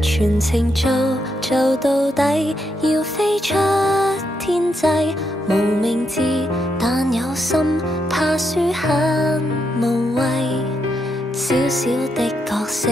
全程做做到底，要飞出天际。无名字，但有心，怕输很无谓。小小的角色，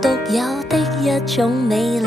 独有的一种美丽。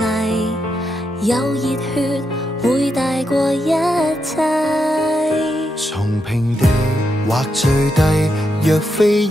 有热血，会大过一切。从平地或最低，若飞一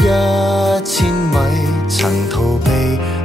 千米，曾逃避，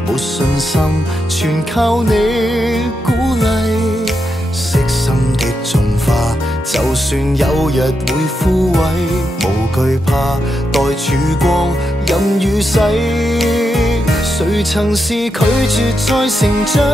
没信心，全靠你算有日会枯萎，无惧怕，待曙光任雨洗。谁曾是拒绝再成长？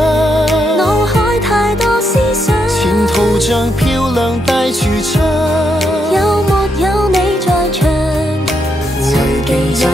脑海太多思想，前途像漂亮大橱窗。有没有你在场？为技人，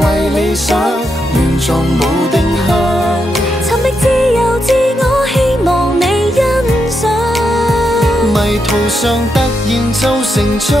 为理想，乱撞上突然就成长，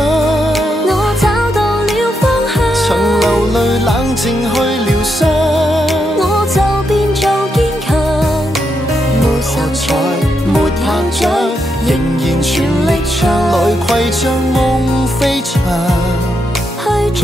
我找到了方向，曾流泪冷静去疗伤。我就变做坚强。没喝受彩挫，没拍掌，仍然全力唱，来携着梦飞翔，去将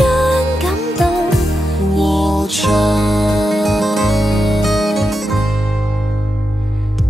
感动和唱。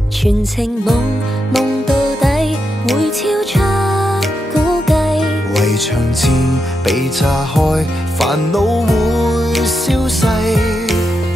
全程梦梦围墙渐被炸开，烦恼会消逝。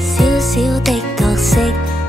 小小的角色，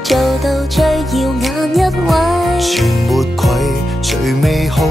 做到最耀眼一位。全没愧，最美好，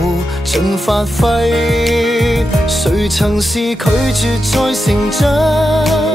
尽发挥。谁曾是拒绝再成长？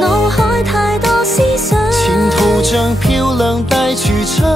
脑海太多思想，前途像漂亮大橱窗。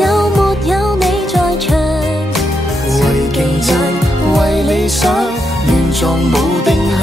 有没有你在場？為競爭，為理想，亂撞無定向。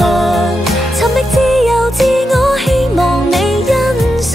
尋覓自由自我，希望你欣賞。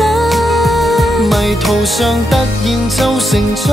迷途上突然就成長，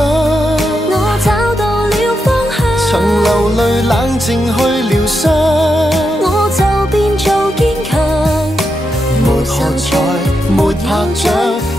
我找到了方向，曾流淚冷靜去療傷。我就變做堅強。沒喝彩，沒拍掌，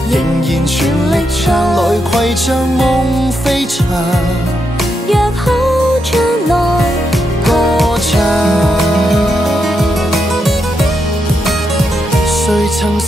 仍然全力唱，來攜着夢飛翔，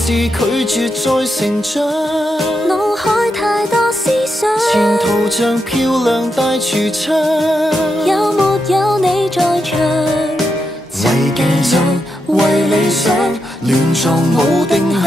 是拒絕再成長？腦海太多思想，前途像漂亮大櫥窗，有沒有你在場？為競爭，為理想，亂撞冇定向。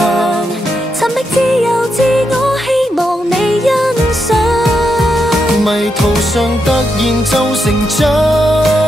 尋覓自由自我，希望你欣賞。迷途上突然就成長，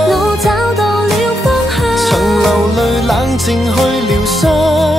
我找到了方向，曾流淚冷靜去療傷。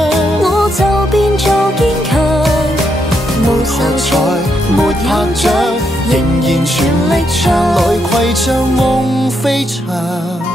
原来携着梦飞翔。